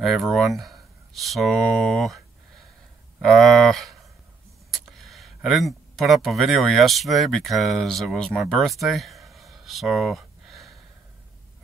Hey everyone. So, uh, I didn't put up a video yesterday because it was my birthday. So,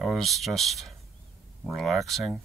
I was just relaxing.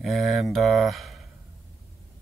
And, uh,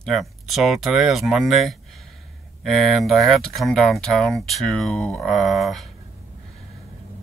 yeah. So today is Monday. And I had to come downtown to, uh,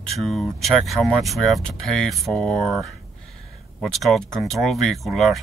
to check how much we have to pay for what's called control vehicular.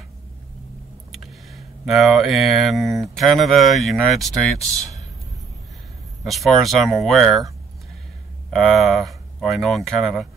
Now, in Canada, United States, as far as I'm aware, uh, I know in Canada,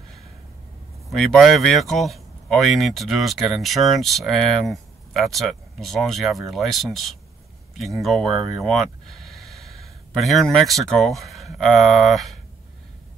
when you buy a vehicle, all you need to do is get insurance, and that's it. As long as you have your license, you can go wherever you want. But here in Mexico, uh,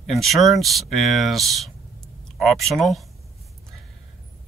insurance is optional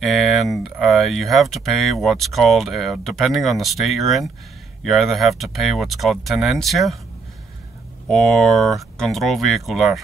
and uh, you have to pay what's called, uh, depending on the state you're in, you either have to pay what's called tenencia or control vehicular,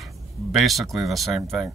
basically the same thing.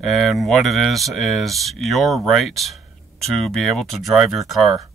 And what it is, is your right to be able to drive your car.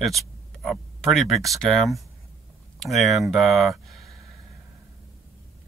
It's a pretty big scam, and uh,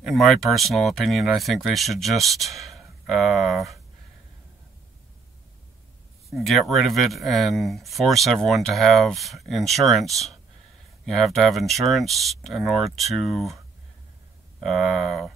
in my personal opinion, I think they should just uh, get rid of it and force everyone to have insurance. You have to have insurance in order to, uh,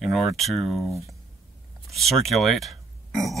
in order to circulate.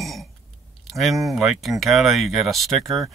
and like in Canada, you get a sticker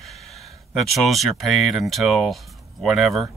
that shows you're paid until whenever,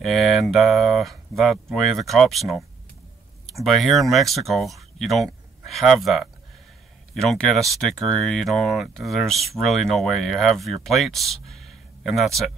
and uh, that way the cops know. But here in Mexico, you don't have that you don't get a sticker you don't there's really no way. You have your plates and that's it.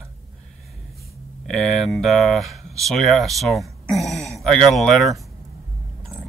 And uh, so yeah so i got a letter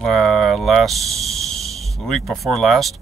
uh, last the week before last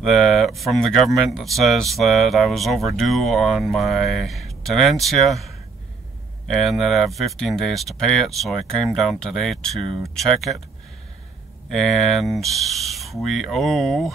that from the government that says that i was overdue on my tenencia and that i have 15 days to pay it so i came down today to check it. And we owe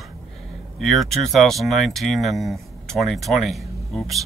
year 2019 and 2020. Oops.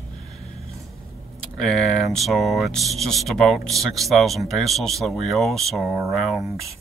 And so it's just about 6,000 pesos that we owe, so around,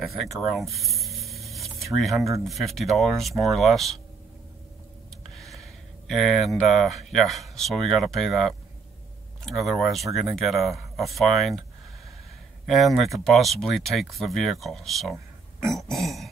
I think around $350 more or less. And uh, yeah, so we got to pay that. Otherwise, we're going to get a, a fine and they could possibly take the vehicle. So.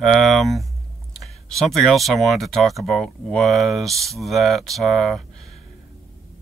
um, something else I wanted to talk about was that uh,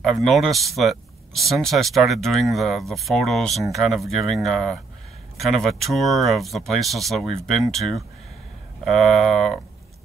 I've noticed that since I started doing the, the photos and kind of giving a kind of a tour of the places that we've been to, uh,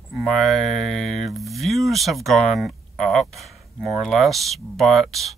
my views have gone up more or less, but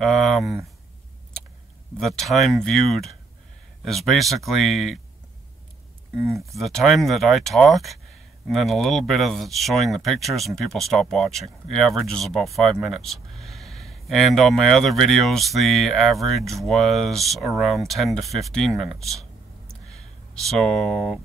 um, the time viewed is basically the time that I talk and then a little bit of showing the pictures and people stop watching. The average is about five minutes. And on my other videos, the average was around 10 to 15 minutes. So,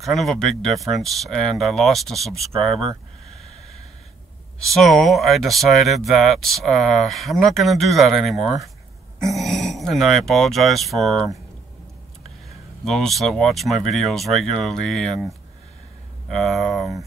kind of a big difference, and I lost a subscriber. So, I decided that uh, I'm not going to do that anymore. and I apologize for those that watch my videos regularly and um,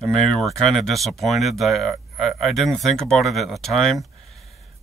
and maybe we're kind of disappointed. I, I I didn't think about it at the time,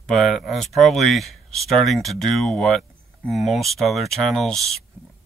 but I was probably starting to do what most other channels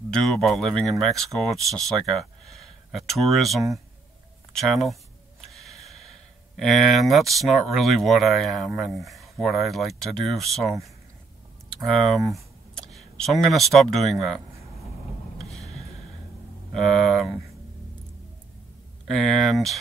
do about living in Mexico. It's just like a a tourism channel. And that's not really what I am and what I like to do. So um so I'm going to stop doing that. Um, and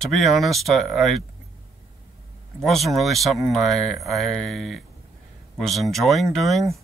to be honest, I, I wasn't really something I I was enjoying doing.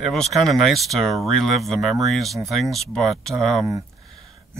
It was kind of nice to relive the memories and things, but um,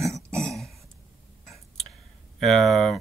uh, I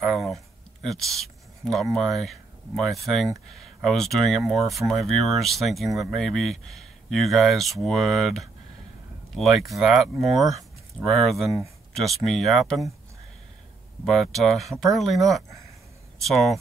don't know. It's not my my thing. I was doing it more for my viewers, thinking that maybe you guys would like that more rather than just me yapping. But uh, apparently not. So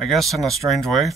I guess in a strange way,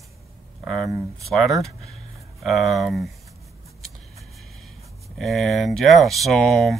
I'm flattered. Um, and yeah, so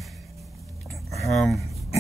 um,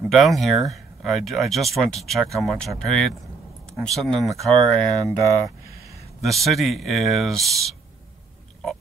I'm down here. I, I just went to check how much I paid. I'm sitting in the car, and uh, the city is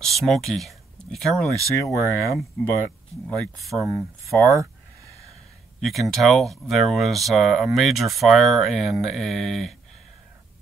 smoky. You can't really see it where I am, but like from far, you can tell there was a major fire in a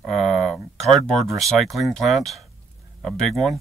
uh, cardboard recycling plant, a big one,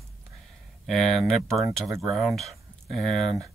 and it burned to the ground. And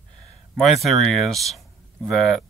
my theory is that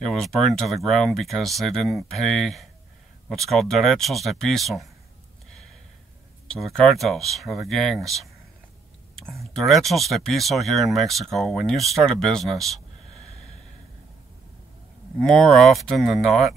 it was burned to the ground because they didn't pay what's called derechos de piso to the cartels or the gangs. Derechos de piso here in Mexico, when you start a business, more often than not,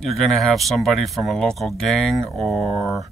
you're going to have somebody from a local gang or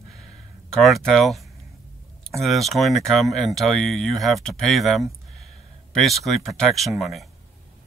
cartel that is going to come and tell you you have to pay them basically protection money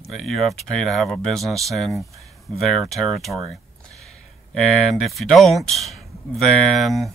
that you have to pay to have a business in their territory. And if you don't, then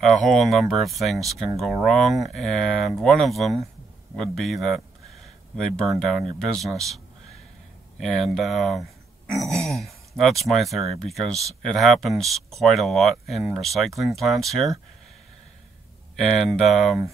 a whole number of things can go wrong, and one of them would be that they burn down your business. And uh, that's my theory because it happens quite a lot in recycling plants here. And um,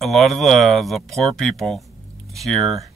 a lot of the, the poor people here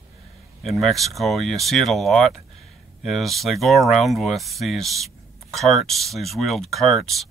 in Mexico, you see it a lot, is they go around with these carts, these wheeled carts,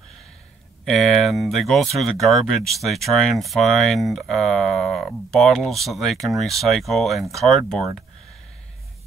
and they go through the garbage. They try and find uh, bottles that they can recycle and cardboard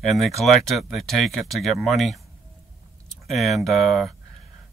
and they collect it, they take it to get money, and uh,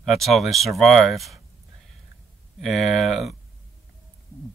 that's how they survive. And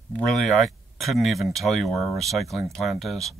really, I couldn't even tell you where a recycling plant is.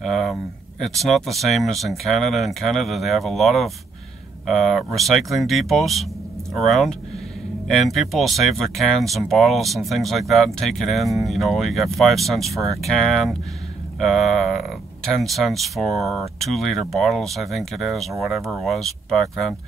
Um, it's not the same as in Canada. In Canada, they have a lot of uh, recycling depots around, and people will save their cans and bottles and things like that and take it in. You know, you get five cents for a can. Uh, 10 cents for two liter bottles, I think it is, or whatever it was back then.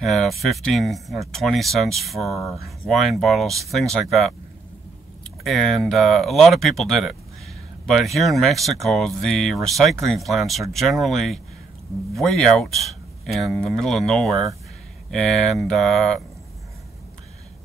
Uh, 15 or 20 cents for wine bottles, things like that. And uh, a lot of people did it. But here in Mexico, the recycling plants are generally way out in the middle of nowhere, and uh,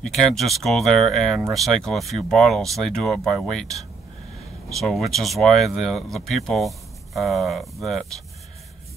you can't just go there and recycle a few bottles. They do it by weight. So, which is why the the people uh, that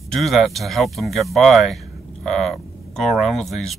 do that to help them get by uh, go around with these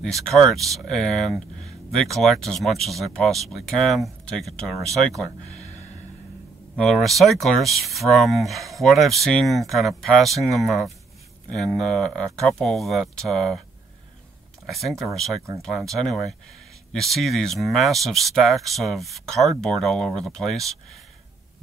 these carts and they collect as much as they possibly can, take it to a recycler. Now, the recyclers, from what I've seen, kind of passing them in a, a couple that uh, I think the recycling plants anyway, you see these massive stacks of cardboard all over the place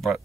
but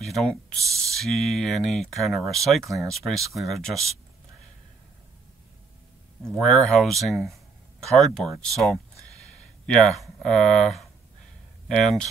you don't see any kind of recycling. It's basically they're just warehousing cardboard. So, yeah, uh, and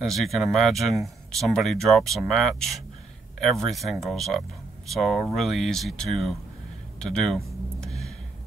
as you can imagine, somebody drops a match, everything goes up. So really easy to to do.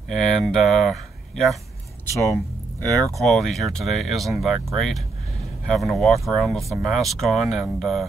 And uh, yeah, so air quality here today isn't that great having to walk around with the mask on and uh,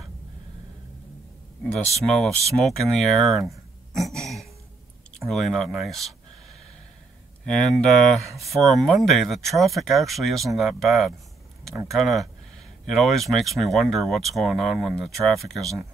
the smell of smoke in the air and really not nice. And uh, for a Monday, the traffic actually isn't that bad. I'm kind of, it always makes me wonder what's going on when the traffic isn't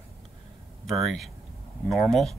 very normal.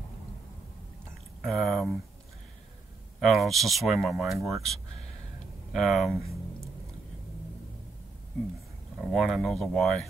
Um, I don't know, it's just the way my mind works. Um, I want to know the why.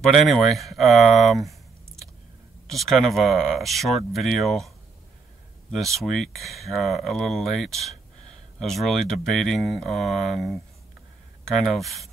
But anyway, um, just kind of a, short video this week, uh, a little late. I was really debating on kind of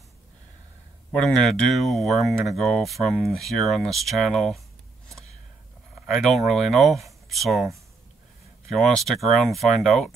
what I'm going to do, where I'm going to go from here on this channel. I don't really know, so if you want to stick around and find out,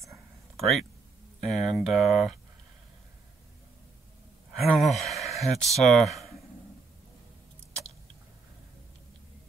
great. And uh, I don't know. It's uh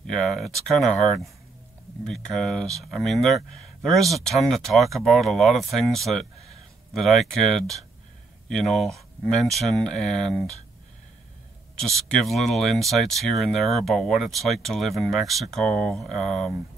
yeah, it's kind of hard because I mean there there is a ton to talk about, a lot of things that that I could, you know, mention and just give little insights here and there about what it's like to live in Mexico. Um,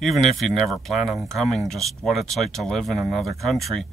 even if you never plan on coming, just what it's like to live in another country.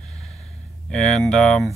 And um,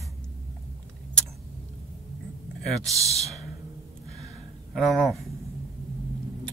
it's, I don't know.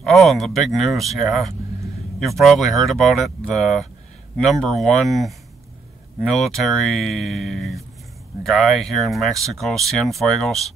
Oh, and the big news, yeah. You've probably heard about it. The number one military guy here in Mexico, Cienfuegos,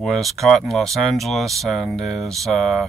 was caught in Los Angeles and is uh,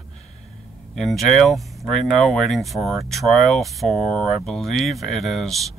in jail right now, waiting for trial for, I believe it is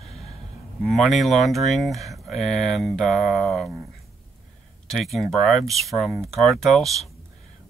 money laundering and um, taking bribes from cartels,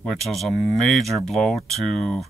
which was a major blow to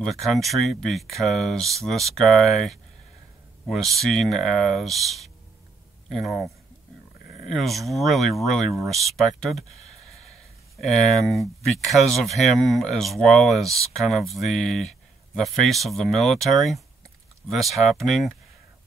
the country because this guy was seen as, you know, he was really, really respected. And because of him, as well as kind of the the face of the military, this happening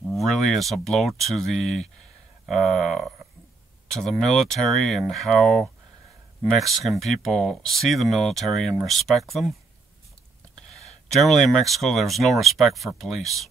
really is a blow to the uh, to the military and how Mexican people see the military and respect them. Generally, in Mexico, there's no respect for police,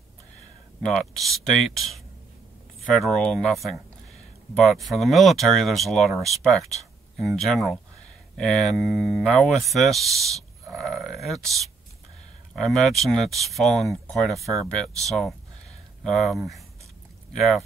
not state, federal, nothing. But for the military, there's a lot of respect in general. And now with this, uh, it's, I imagine it's fallen quite a fair bit. So, um, yeah,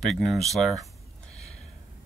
big news there.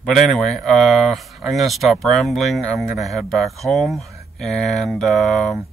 But anyway, uh, I'm to stop rambling. I'm to head back home. And um,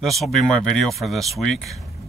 this will be my video for this week.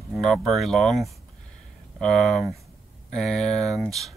Not very long. Um, and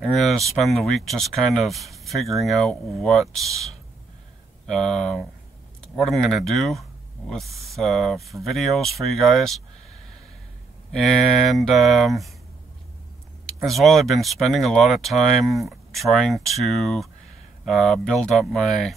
I'm going to spend the week just kind of figuring out what uh, what I'm to do with uh, for videos for you guys. And um, as well, I've been spending a lot of time trying to uh, build up my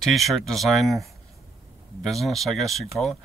t-shirt design business, I guess you'd call it,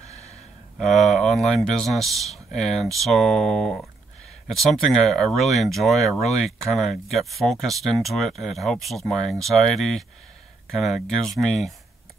uh, online business. And so it's something I, I really enjoy. I really kind of get focused into it. It helps with my anxiety, kind of gives me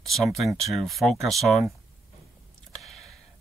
something to focus on.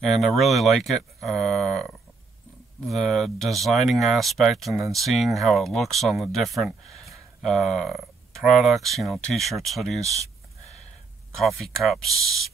And I really like it. Uh, the designing aspect and then seeing how it looks on the different uh, products, you know, t shirts, hoodies, coffee cups,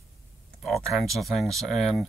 all kinds of things. And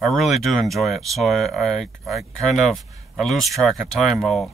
I really do enjoy it. So I, I, I kind of I lose track of time. I'll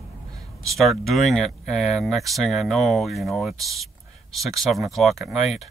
start doing it, and next thing I know, you know, it's six, seven o'clock at night.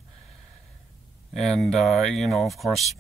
And, uh, you know, of course,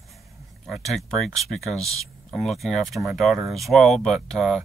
I take breaks because I'm looking after my daughter as well, but uh,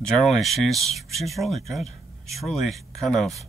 generally she's she's really good. She's really kind of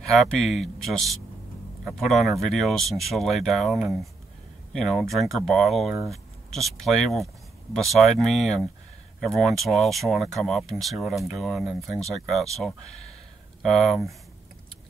happy just I put on her videos and she'll lay down and you know drink her bottle or just play beside me and every once in a while she'll want to come up and see what I'm doing and things like that. So, um,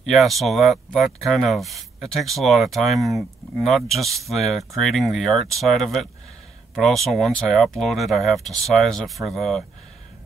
yeah, so that that kind of it takes a lot of time, not just the creating the art side of it, but also once I upload it, I have to size it for the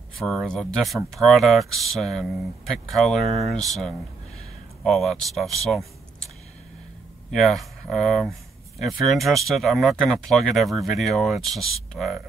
for the different products and pick colors and all that stuff. So, yeah. Um, if you're interested, I'm not going to plug it every video. It's just uh,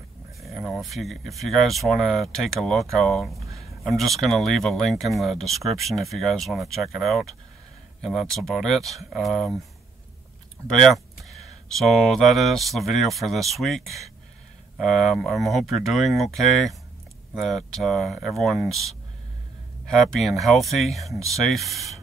you know, if you if you guys want to take a look, I'll I'm just going to leave a link in the description if you guys want to check it out. And that's about it. Um, but yeah, so that is the video for this week. Um, I hope you're doing okay, that uh, everyone's happy and healthy and safe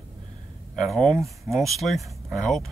at home, mostly, I hope.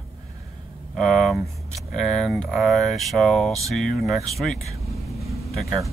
Um, and I shall see you next week. Take care.